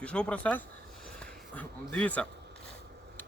Пішов процес. Дивіться,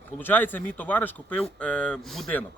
Получається, мій товариш купив е, будинок.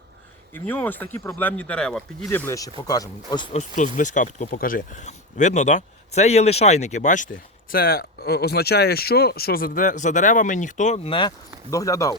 І в нього ось такі проблемні дерева. Підійди ближче, покажемо. Ось ось тут зблизька покажи. Видно, так? Да? Це є лишайники, бачите? Це е, означає, що, що за, деревами ніхто не доглядав.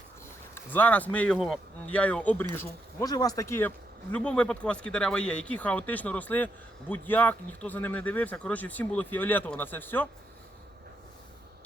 Зараз ми його, я його обріжу. Може, у вас такі, в будь-якому випадку у вас такі дерева є, які хаотично росли, будь-як, ніхто за ним не дивився. Коротше, всім було фіолетово на це все.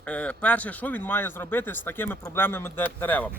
Е, перше, що він має зробити з такими проблемними деревами?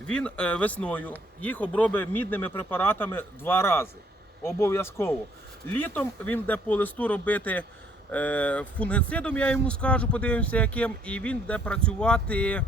Він е, весною їх обробить мідними препаратами два рази. Обов'язково. Літом він буде по листу робити е, фунгицидом, я йому скажу, подивимося яким, і він буде працювати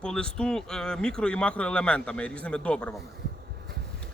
по листу мікро і макроелементами, різними добривами.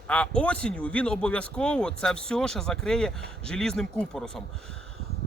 А осінню він обов'язково це все ще закриє желізним купоросом.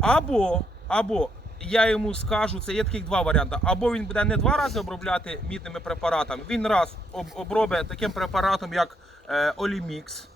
Або, або я йому скажу, це є таких два варіанти. Або він буде не два рази обробляти мідними препаратами, він раз обробить таким препаратом, як е, Олімікс.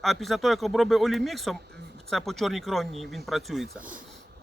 А після того, як обробить Оліміксом, це по чорній кроні він працюється,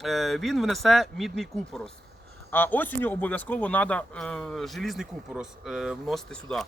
е, він внесе мідний купорос. А осінню обов'язково треба желізний купорос е, вносити сюди.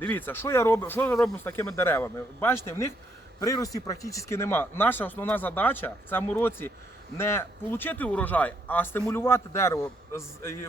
Дивіться, що я роблю, що я роблю з такими деревами. Бачите, в них прирості практично нема. Наша основна задача в цьому році не отримати урожай, а стимулювати дерево,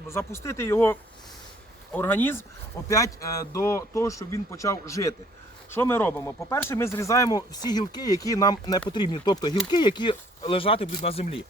запустити його організм опять е, до того, щоб він почав жити. Що ми робимо? По-перше, ми зрізаємо всі гілки, які нам не потрібні, тобто гілки, які лежати будуть на землі.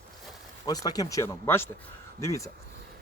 Ось таким чином. Бачите? Дивіться.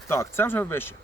Так, це вже вище.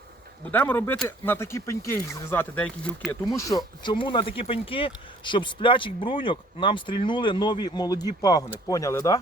Будемо робити на такі пеньки їх зрізати, деякі гілки. Тому що чому на такі пеньки, щоб з плячих бруньок нам стрільнули нові молоді пагони. Поняли, так? Да?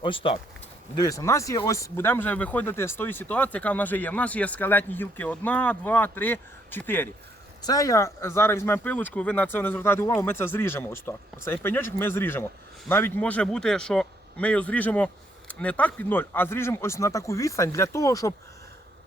Ось так. Дивіться, в нас є ось, будемо вже виходити з тої ситуації, яка в нас вже є. У нас є скелетні гілки. Одна, два, три, чотири. Це я зараз візьмемо пилочку, ви на це не звертайте увагу, ми це зріжемо ось так. Цей пеньочок ми зріжемо. Навіть може бути, що ми його зріжемо не так під ноль, а зріжемо ось на таку відстань для того, щоб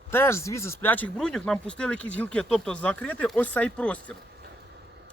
теж звідси з плячих бруньок нам пустили якісь гілки, тобто закрити ось цей простір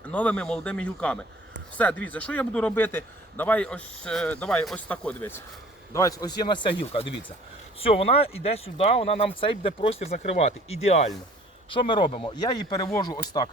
новими молодими гілками. Все, дивіться, що я буду робити? Давай ось, е, давай ось тако, дивіться. Давай, ось є у нас ця гілка, дивіться. Все, вона йде сюди, вона нам цей буде простір закривати. Ідеально. Що ми робимо? Я її перевожу ось так.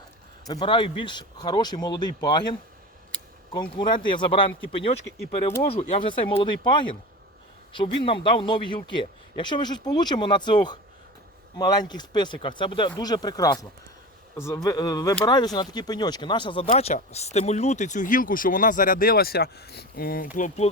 Вибираю більш хороший молодий пагін. Конкуренти я забираю на такі пеньочки і перевожу. Я вже цей молодий пагін, щоб він нам дав нові гілки. Якщо ми щось получимо на цих маленьких списиках, це буде дуже прекрасно. Е, Вибираючи на такі пеньочки, наша задача стимульнути цю гілку, щоб вона зарядилася,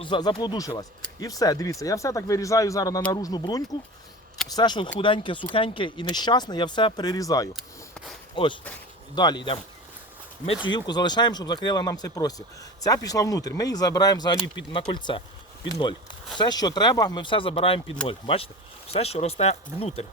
заплодушилась. І все, дивіться, я все так вирізаю зараз на наружну бруньку. Все, що худеньке, сухеньке і нещасне, я все перерізаю. Ось, далі йдемо. Ми цю гілку залишаємо, щоб закрила нам цей простір. Ця пішла внутрь. Ми її забираємо взагалі під, на кольце, під ноль. Все, що треба, ми все забираємо під ноль. Бачите? Все, що росте внутрь.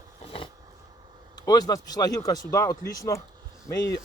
Ось у нас пішла гілка сюди, отлично. Ми її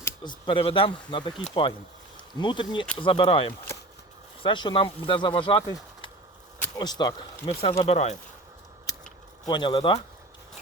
переведемо на такий пагін. Внутрішні забираємо. Все, що нам буде заважати, ось так. Ми все забираємо. Поняли, так? Да?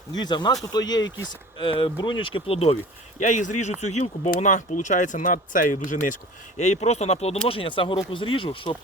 Дивіться, в нас тут є якісь е, брунючки плодові. Я її зріжу цю гілку, бо вона виходить над цією дуже низько. Я її просто на плодоношення цього року зріжу, щоб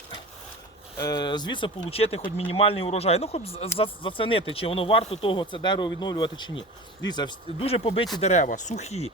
е, звідси отримати хоч мінімальний урожай. Ну, хоч за- за- зацінити, чи воно варто того це дерево відновлювати чи ні. Дивіться, дуже побиті дерева, сухі.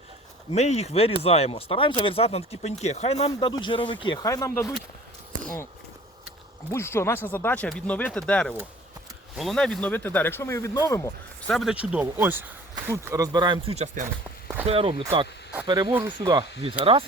Ми їх вирізаємо. Стараємося вирізати на такі пеньки. Хай нам дадуть жировики, хай нам дадуть. Будь-що, наша задача відновити дерево. Головне відновити дерево. Якщо ми його відновимо, все буде чудово. Ось тут розбираємо цю частину. Що я роблю? Так, перевожу сюди. Дивіться, раз.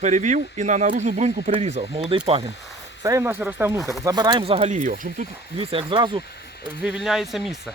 Перевів і на наружну бруньку прирізав. Молодий пагін. Цей в нас росте внутрі. Забираємо взагалі його. Щоб тут, дивіться, як зразу вивільняється місце.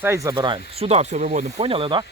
Цей забираємо. Сюди все виводимо, поняли, так?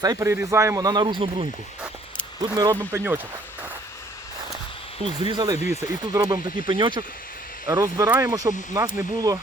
Цей перерізаємо на наружну бруньку. Тут ми робимо пеньочок. Тут зрізали, дивіться, і тут робимо такий пеньочок. Розбираємо, щоб нас не було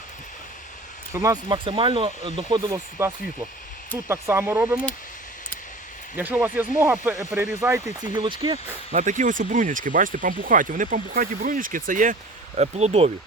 щоб нас максимально доходило сюди світло. Тут так само робимо. Якщо у вас є змога, пе- перерізайте ці гілочки на такі ось брунючки, бачите, пампухаті. Вони пампухаті брунючки, це є е, плодові.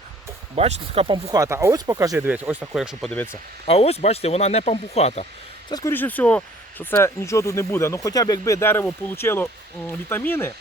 Бачите, така пампухата. А ось покажи, дивіться, ось тако, якщо подивитися. А ось, бачите, вона не пампухата. Це, скоріше всього, що це нічого тут не буде. Ну хоча б якби дерево отримало вітаміни,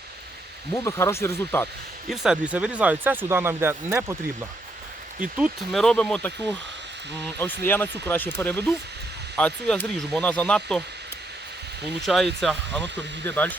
був би хороший результат. І все, дивіться, вирізаю. Це сюди нам йде не потрібно. І тут ми робимо таку. Ось я на цю краще переведу. А цю я зріжу, бо вона занадто виходить. А ну-ка відійде далі.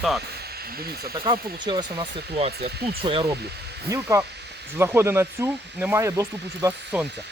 Так, дивіться, така вийшла у нас ситуація. Тут що я роблю? Гілка заходить на цю, немає доступу сюди сонця.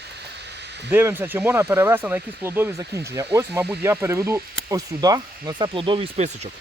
Дивимося, чи можна перевести на якісь плодові закінчення. Ось, мабуть, я переведу ось сюди, на це плодовий списочок.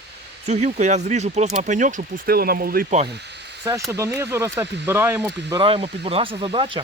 Цю гілку я зріжу просто на пеньок, щоб пустило на молодий пагін. Все, що донизу росте, підбираємо, підбираємо, підбираємо. Наша задача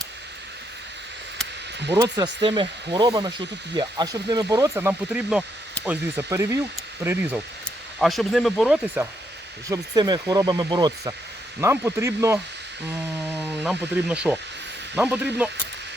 боротися з тими хворобами, що тут є. А щоб з ними боротися, нам потрібно, ось дивіться, перевів, прирізав. А щоб з ними боротися, щоб з цими хворобами боротися, нам потрібно, нам потрібно що? Нам потрібно,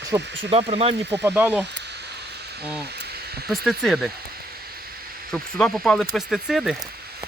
щоб сюди принаймні попадало пестициди. Щоб сюди попали пестициди,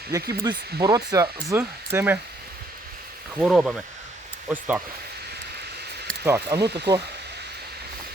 які будуть боротися з цими хворобами. Ось так. Так, а ну тако.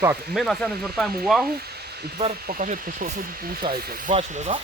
Так, ми на це не звертаємо увагу. І тепер покажіть, що, що тут виходить. Бачили, так?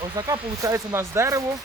Ось така виходить у нас дерево.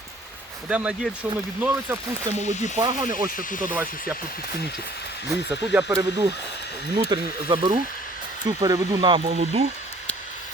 Будемо надіятися, що воно відновиться, пустимо молоді пагони. Ось що тут, давай щось я підкомічу. Дивіться, тут я переведу внутрішню заберу, цю переведу на молоду,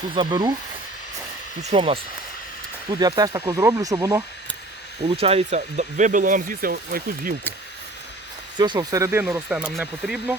тут заберу. Тут що в нас? Тут я теж тако зроблю, щоб воно виходить, вибило нам звідси якусь гілку. Все, що всередину росте, нам не потрібно.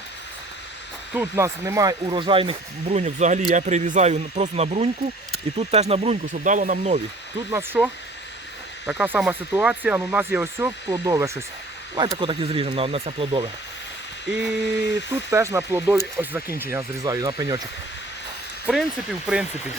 Тут у нас немає урожайних бруньок, взагалі я прирізаю просто на бруньку і тут теж на бруньку, щоб дало нам нові. Тут у нас що? Така сама ситуація, ну, у нас є ось все плодове щось. Давай тако так і зріжемо на це плодове. І тут теж на плодові ось закінчення зрізаю на пеньочок. В принципі, в принципі,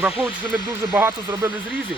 враховуючи, що ми дуже багато зробили зрізів,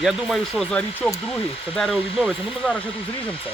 я думаю, що за річок другий це дерево відновиться. Ну ми зараз ще тут зріжемо це.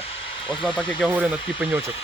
Ось так як я говорив на такий пеньочок.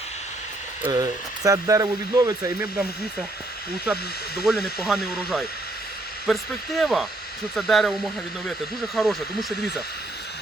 Е, Це дерево відновиться і ми будемо звідси получати доволі непоганий урожай. Перспектива, що це дерево можна відновити, дуже хороша, тому що дивіться,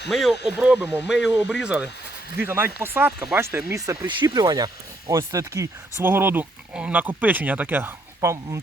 ми його обробимо, ми його обрізали. Дивіться, навіть посадка, бачите, місце прищіплювання, ось це такий свого роду накопичення, таке,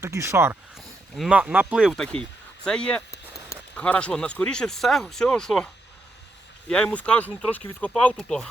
такий шар, на, наплив такий. Це є хорошо. Скоріше все, всього, що я йому скажу, що він трошки відкопав тут.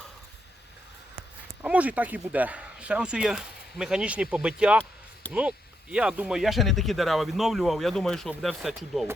А може і так і буде. Ще ось є механічні побиття. Ну, я думаю, я ще не такі дерева відновлював, я думаю, що буде все чудово.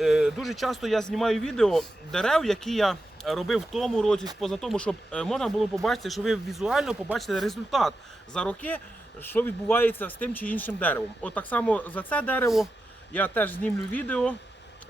Е, дуже часто я знімаю відео дерев, які я робив в тому році, поза тому, щоб е, можна було побачити, що ви візуально побачите результат за роки, що відбувається з тим чи іншим деревом. От так само за це дерево я теж знімлю відео,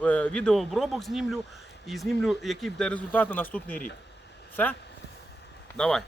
е, відеообробок знімлю і знімлю, який буде результат на наступний рік. Все? Давай.